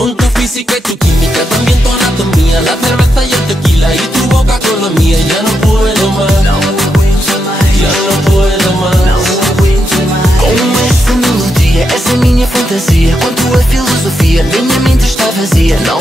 Con física y tu química, también tu anatomía La cerveza y el tequila y tu boca con la mía Ya no puedo más, ya no puedo más Com essa melodia, essa minha fantasia Quanto a filosofia, minha mente está vazia. Não